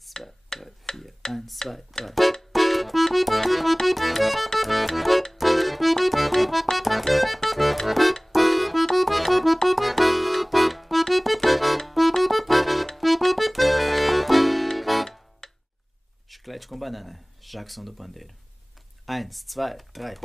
zwei, drei, vier. Eins, zwei, drei. Chiclete com banana. Jackson do pandeiro. Eins, zwei, drei.